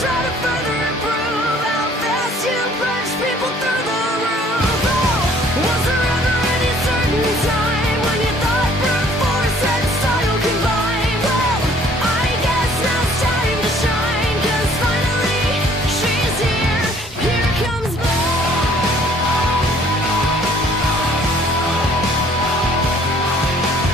Here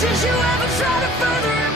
Did you ever try to further